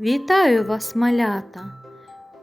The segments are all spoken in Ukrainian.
Вітаю вас, малята!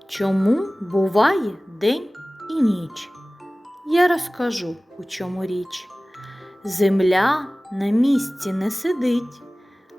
Чому буває день і ніч? Я розкажу, у чому річ. Земля на місці не сидить,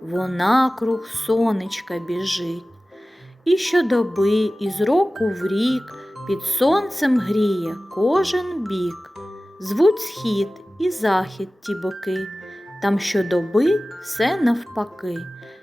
вона круг сонечка біжить. І щодоби із року в рік під сонцем гріє кожен бік. Звуть схід і захід ті боки, там щодоби все навпаки.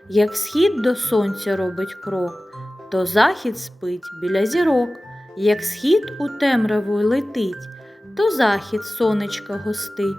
Як схід до сонця робить крок, то захід спить біля зірок, як схід у темряву летить, то захід сонечка гостить.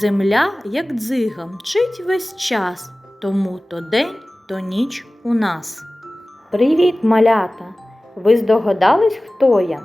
Земля, як дзига, мчить весь час, тому то день, то ніч у нас. Привіт, малята! Ви здогадались, хто я?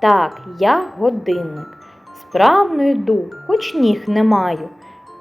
Так, я годинник. Справно йду, хоч ніг не маю.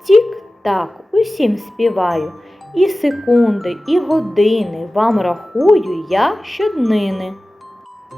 Тік-так, усім співаю. І секунди, і години вам рахую я щоднини.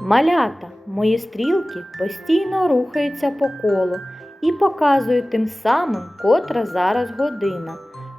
Малята, мої стрілки постійно рухаються по колу і показують тим самим, котра зараз година.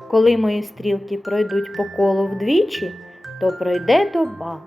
Коли мої стрілки пройдуть по колу вдвічі, то пройде доба.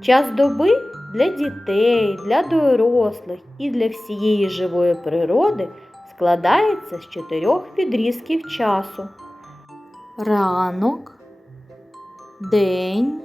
Час доби для дітей, для дорослих і для всієї живої природи складається з чотирьох відрізків часу. Ранок, день,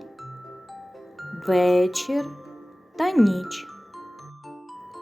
вечір та ніч.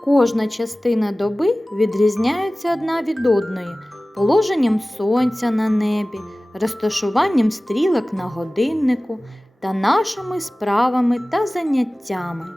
Кожна частина доби відрізняється одна від одної положенням сонця на небі, розташуванням стрілок на годиннику та нашими справами та заняттями.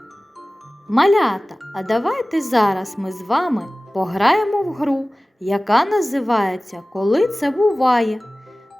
Малята, а давайте зараз ми з вами пограємо в гру, яка називається Коли це буває.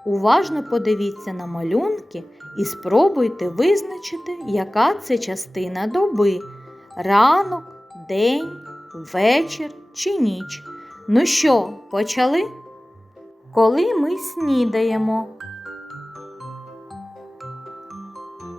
Уважно подивіться на малюнки і спробуйте визначити, яка це частина доби ранок, день, вечір чи ніч. Ну що, почали? Коли ми снідаємо?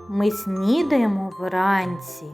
Ми снідаємо вранці.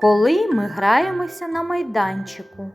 Коли ми граємося на майданчику.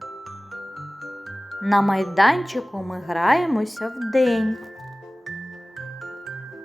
На майданчику ми граємося вдень.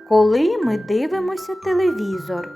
Коли ми дивимося телевізор.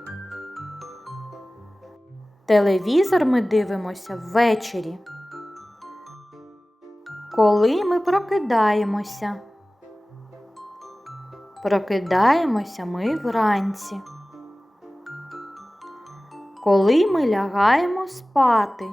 Телевізор ми дивимося ввечері. Коли ми прокидаємося. Прокидаємося ми вранці. Коли ми лягаємо спати.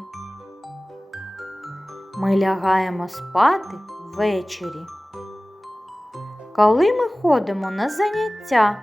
Ми лягаємо спати ввечері. Коли ми ходимо на заняття.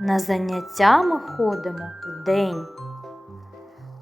На заняття ми ходимо вдень.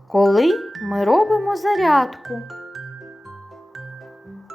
Коли ми робимо зарядку.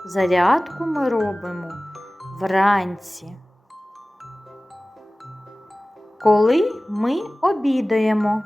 Зарядку ми робимо вранці. Коли ми обідаємо.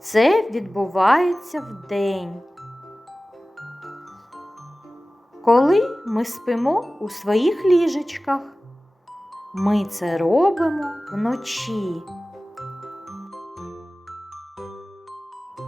Це відбувається вдень. Коли ми спимо у своїх ліжечках, ми це робимо вночі.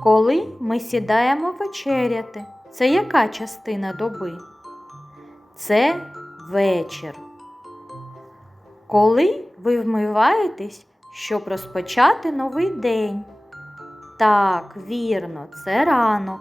Коли ми сідаємо вечеряти, це яка частина доби? Це вечір. Коли ви вмиваєтесь, щоб розпочати новий день? Так, вірно, це ранок.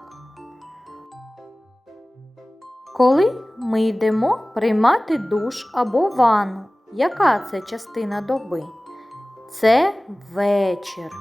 Коли ми йдемо приймати душ або ванну, яка це частина доби? Це вечір.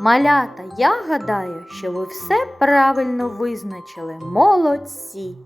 Малята, я гадаю, що ви все правильно визначили. Молодці!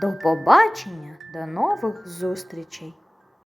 До побачення, до нових зустрічей!